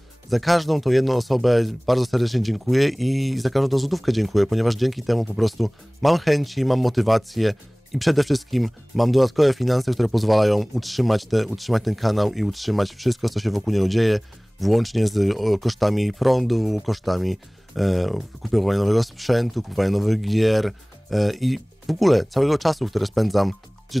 za każdą tą jedną osobę bardzo serdecznie dziękuję i za każdą tą złotówkę dziękuję, ponieważ dzięki temu po prostu mam chęci, mam motywację i przede wszystkim mam dodatkowe finanse, które pozwalają utrzymać, te, utrzymać ten kanał i utrzymać wszystko, co się wokół niego dzieje, włącznie z kosztami prądu, kosztami e, kupowania nowego sprzętu, kupowania nowych gier e, i w ogóle całego czasu, które spędzam, czy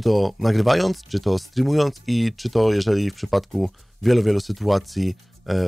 to nagrywając, czy to streamując i czy to jeżeli w przypadku wielu, wielu sytuacji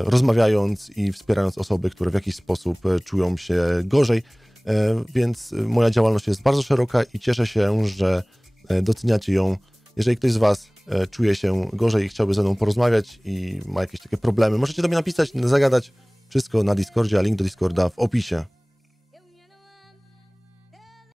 rozmawiając i wspierając osoby, które w jakiś sposób e, czują się gorzej. E, Więc e, moja działalność jest bardzo szeroka i cieszę się, że e, doceniacie ją. Jeżeli ktoś z Was e, czuje się gorzej i chciałby ze mną porozmawiać i ma jakieś takie problemy, możecie do mnie napisać, zagadać. Wszystko na Discordzie, a link do Discorda w opisie.